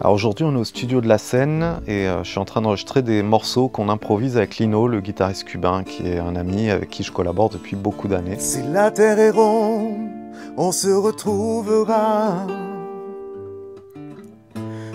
Alors aujourd'hui on est au studio de la scène et euh, je suis en train d'enregistrer des morceaux qu'on improvise avec Lino, le guitariste cubain qui est un ami avec qui je collabore depuis beaucoup d'années. Si la terre est ronde, on se retrouvera.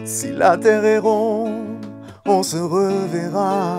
Si la terre est ronde, on se reverra.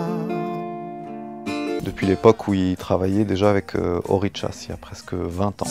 Depuis l'époque où il travaillait déjà avec euh, Orichas, il y a presque 20 ans.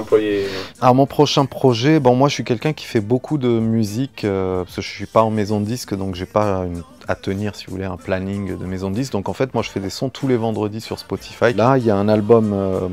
Prochain projet. Alors mon prochain projet, bon moi je suis quelqu'un qui fait beaucoup de musique euh, parce que je suis pas en maison disque donc j'ai pas une- à tenir si vous voulez un planning de maison de disque donc en fait moi je fais des sons tous les vendredis sur Spotify. Là il y a un album euh,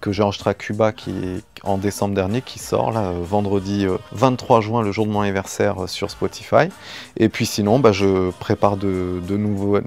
que j'ai enregistré à Cuba qui est en décembre dernier qui sort là euh, vendredi euh, 23 juin le jour de mon anniversaire euh, sur Spotify et puis sinon bah, je prépare de, de,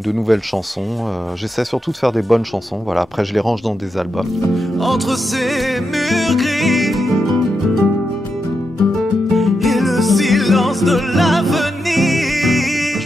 de nouvelles chansons. Euh, J'essaie surtout de faire des bonnes chansons voilà après je les range dans des albums. entre ces murs gris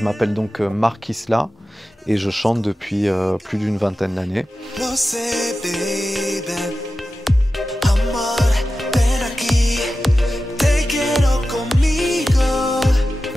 m'appelle donc euh, Marc Isla et je chante depuis euh, plus d'une vingtaine d'années.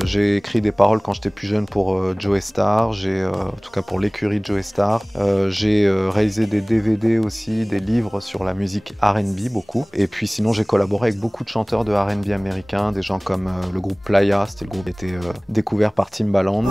J'ai écrit des paroles quand j'étais plus jeune pour euh, Joe Star, j'ai euh, en tout cas pour l'écurie de Joe Star. Euh, j'ai euh, réalisé des DVD aussi, des livres sur la musique R&B beaucoup. Et puis sinon j'ai collaboré avec beaucoup de chanteurs de R&B américains, des gens comme le groupe Playa, c'était le groupe qui était découvert par Timbaland.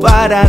Para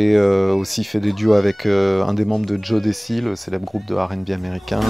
J'ai euh, aussi fait des duos avec euh, un des membres de Joe Desi, le célèbre groupe de R&B américain.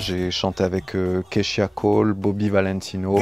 J'ai chanté avec euh, Cole, Bobby Valentino.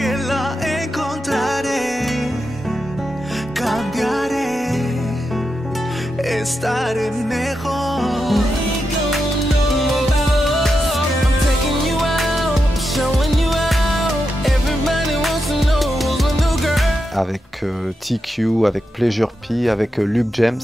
Avec euh, TQ, avec Pleasure P, avec euh, Luke James.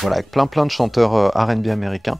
Voilà, avec plein plein de chanteurs euh, R&B américains.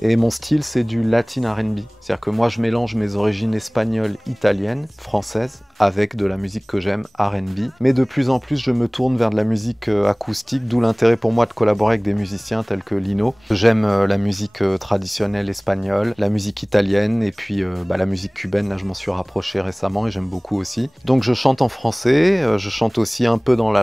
Et mon style, c'est du latin R&B. C'est-à-dire que moi, je mélange mes origines espagnoles, italiennes, françaises, avec de la musique que j'aime, R&B. Mais de plus en plus, je me tourne vers de la musique euh, acoustique, d'où l'intérêt pour moi de collaborer avec des musiciens tels que Lino. J'aime euh, la musique euh, traditionnelle espagnole, la musique italienne, et puis bah, la musique cubaine. Là, je m'en suis rapproché récemment et j'aime beaucoup aussi. Donc, je chante en français. je chante aussi un peu dans la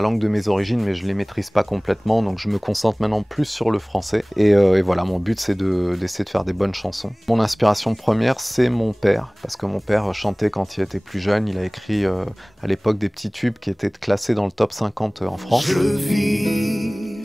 langue de mes origines, mais je les maîtrise pas complètement. Donc, je me concentre maintenant plus sur le français. Et, voilà, mon but, c'est de- d'essayer de faire des bonnes chansons. Mon inspiration première, c'est mon père, parce que mon père chantait quand il était plus jeune. Il a écrit euh, à l'époque des petits tubes qui étaient classés dans le top 50 en France. Je vis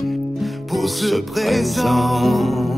pour ce présent,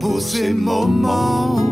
pour ces moments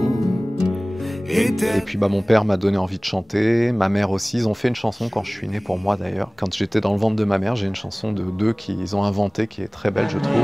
Et puis bah, mon père m'a donné envie de chanter, ma mère aussi. Ils ont fait une chanson quand je suis né pour moi d'ailleurs. Quand j'étais dans le ventre de ma mère, j'ai une chanson de deux qu'ils ont inventée qui est très belle, je trouve.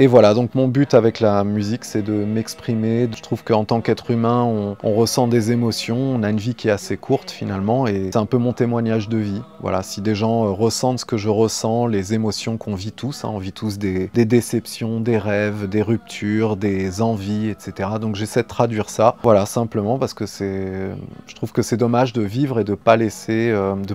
Et voilà, donc mon but avec la musique, c'est de m'exprimer. Je trouve qu'en tant qu'être humain, on, ressent des émotions, on a une vie qui est assez courte finalement, et c'est un peu mon témoignage de vie. Voilà, si des gens euh, ressentent ce que je ressens, les émotions qu'on vit tous, hein, on vit tous des, des déceptions, des rêves, des ruptures, des envies, etc. Donc j'essaie de traduire ça, voilà, simplement parce que c'est, je trouve que c'est dommage de vivre et de pas laisser, euh, de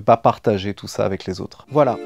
pas partager tout ça avec les autres. Voilà.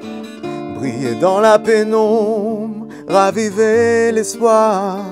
Briller dans la pénombre, raviver l'espoir.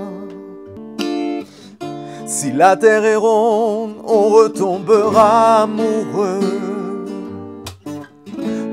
Si la terre est ronde, on retombera amoureux.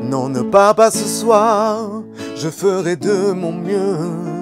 Non, ne pars pas ce soir, je ferai de mon mieux.